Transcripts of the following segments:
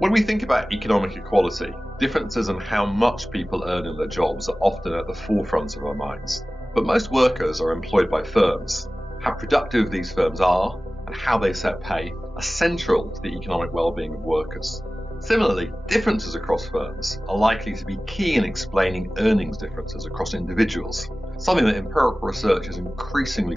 When we think about economic equality, differences in how much people earn in their jobs are often at the forefront of our minds. But most workers are employed by firms. How productive these firms are and how they set pay are central to the economic well-being of workers. Similarly, differences across firms are likely to be key in explaining earnings differences across individuals, something that empirical research is increasingly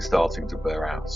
starting to bear out.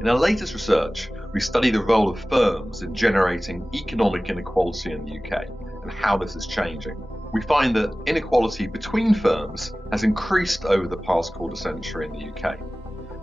In our latest research, we study the role of firms in generating economic inequality in the UK and how this is changing. We find that inequality between firms has increased over the past quarter century in the UK.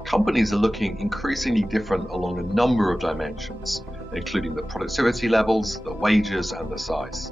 Companies are looking increasingly different along a number of dimensions, including the productivity levels, the wages, and the size.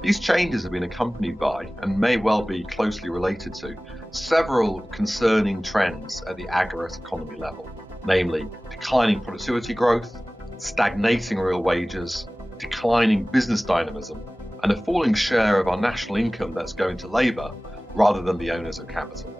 These changes have been accompanied by, and may well be closely related to, several concerning trends at the aggregate economy level, namely declining productivity growth, stagnating real wages, declining business dynamism, and a falling share of our national income that's going to labour rather than the owners of capital.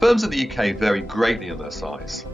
Firms in the UK vary greatly in their size.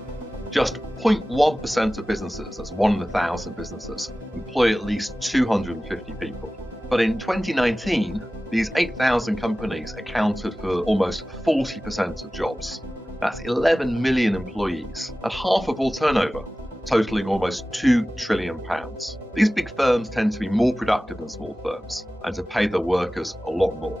Just 0.1% of businesses, that's one in a thousand businesses, employ at least 250 people. But in 2019, these 8,000 companies accounted for almost 40% of jobs. That's 11 million employees and half of all turnover, totaling almost 2 trillion pounds. These big firms tend to be more productive than small firms and to pay their workers a lot more.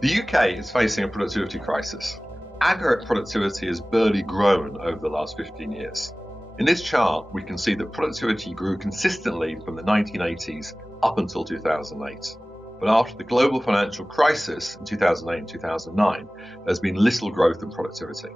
The UK is facing a productivity crisis aggregate productivity has barely grown over the last 15 years. In this chart, we can see that productivity grew consistently from the 1980s up until 2008. But after the global financial crisis in 2008 and 2009, there's been little growth in productivity.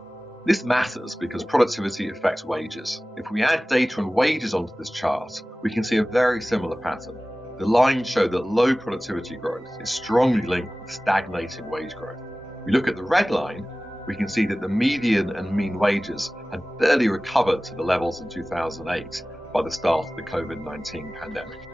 This matters because productivity affects wages. If we add data on wages onto this chart, we can see a very similar pattern. The lines show that low productivity growth is strongly linked with stagnating wage growth. If We look at the red line, we can see that the median and mean wages had barely recovered to the levels in 2008 by the start of the COVID 19 pandemic.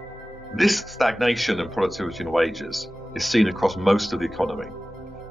This stagnation in productivity and wages is seen across most of the economy,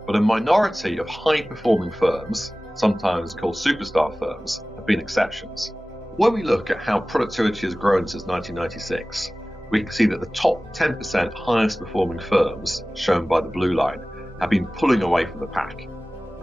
but a minority of high performing firms, sometimes called superstar firms, have been exceptions. When we look at how productivity has grown since 1996, we can see that the top 10% highest performing firms, shown by the blue line, have been pulling away from the pack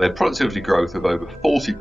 had productivity growth of over 40%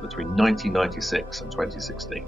between 1996 and 2016.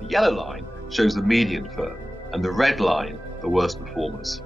The yellow line shows the median firm, and the red line the worst performers.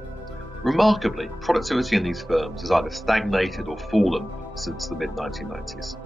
Remarkably, productivity in these firms has either stagnated or fallen since the mid 1990s.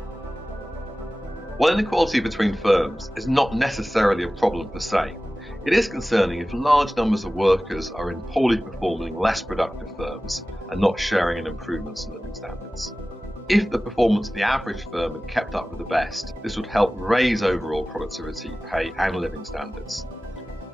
While inequality between firms is not necessarily a problem per se, it is concerning if large numbers of workers are in poorly performing, less productive firms and not sharing in improvements in living standards. If the performance of the average firm had kept up with the best, this would help raise overall productivity, pay, and living standards.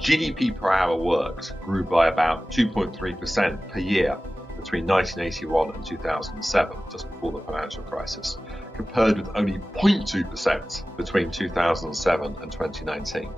GDP per hour worked grew by about 2.3% per year between 1981 and 2007, just before the financial crisis, compared with only 0.2% between 2007 and 2019.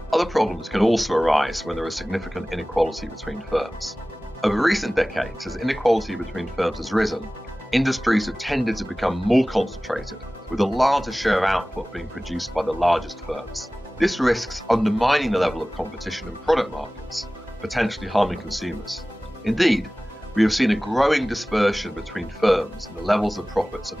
Other problems can also arise when there is significant inequality between firms. Over recent decades, as inequality between firms has risen, industries have tended to become more concentrated, with a larger share of output being produced by the largest firms. This risks undermining the level of competition in product markets, potentially harming consumers. Indeed, we have seen a growing dispersion between firms in the levels of profits and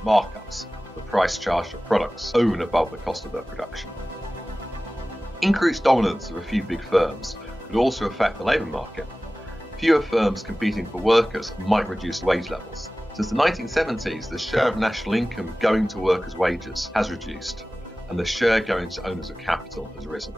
markups, the price charged for products, over and above the cost of their production. Increased dominance of a few big firms could also affect the labour market. Fewer firms competing for workers might reduce wage levels, since the 1970s, the share of national income going to workers' wages has reduced, and the share going to owners of capital has risen.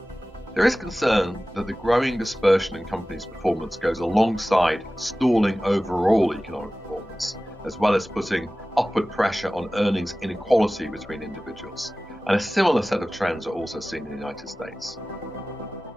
There is concern that the growing dispersion in companies' performance goes alongside stalling overall economic performance, as well as putting upward pressure on earnings inequality between individuals. And a similar set of trends are also seen in the United States.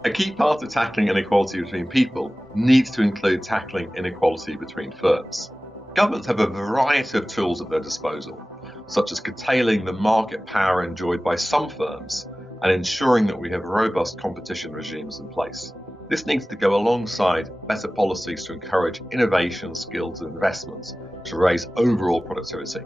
A key part of tackling inequality between people needs to include tackling inequality between firms. Governments have a variety of tools at their disposal, such as curtailing the market power enjoyed by some firms and ensuring that we have robust competition regimes in place. This needs to go alongside better policies to encourage innovation, skills, and investments to raise overall productivity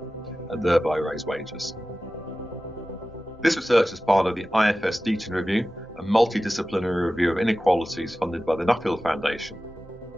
and thereby raise wages. This research is part of the IFS Deaton Review, a multidisciplinary review of inequalities funded by the Nuffield Foundation.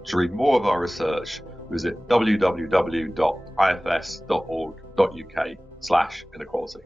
To read more of our research, visit www.ifs.org.uk slash inequality.